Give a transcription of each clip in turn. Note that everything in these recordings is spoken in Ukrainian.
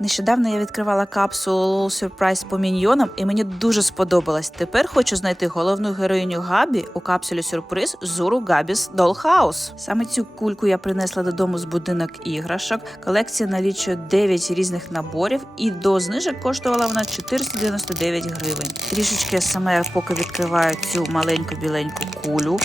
Нещодавно я відкривала капсулу Surprise по міньйонам, і мені дуже сподобалось. Тепер хочу знайти головну героїню Габі у капсулі сюрприз Зуру Габіс Dollhouse. Саме цю кульку я принесла додому з будинок іграшок. Колекція налічує 9 різних наборів, і до знижок коштувала вона 499 гривень. Трішечки саме поки відкриваю цю маленьку біленьку кулю.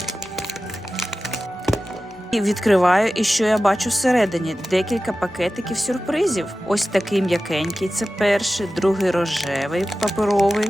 І відкриваю, і що я бачу всередині? Декілька пакетиків сюрпризів. Ось такий м'якенький, це перший, другий рожевий паперовий.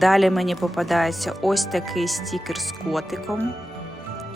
Далі мені попадається ось такий стікер з котиком.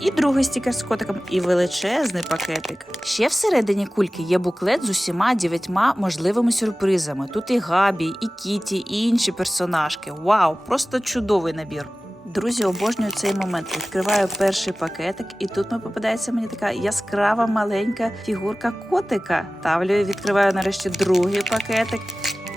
І другий стікер з котиком, і величезний пакетик. Ще всередині кульки є буклет з усіма дев'ятьма можливими сюрпризами. Тут і Габі, і Кіті, і інші персонажки. Вау, просто чудовий набір. Друзі, обожнюю цей момент. Відкриваю перший пакетик, і тут ми попадається мені така яскрава маленька фігурка котика. Тавлю відкриваю нарешті другий пакетик.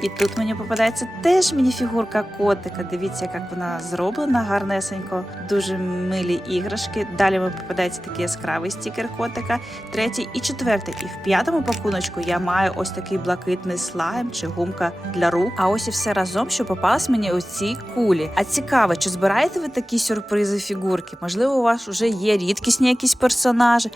І тут мені попадається теж міні-фігурка котика. Дивіться, як вона зроблена гарнесенько, дуже милі іграшки. Далі ми попадається такий яскравий стікер котика, третій і четвертий. І в п'ятому пакуночку я маю ось такий блакитний слайм чи гумка для рук. А ось і все разом, що попалось мені у цій кулі. А цікаво, чи збираєте ви такі сюрпризи фігурки? Можливо, у вас вже є рідкісні якісь персонажі?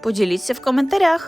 Поділіться в коментарях.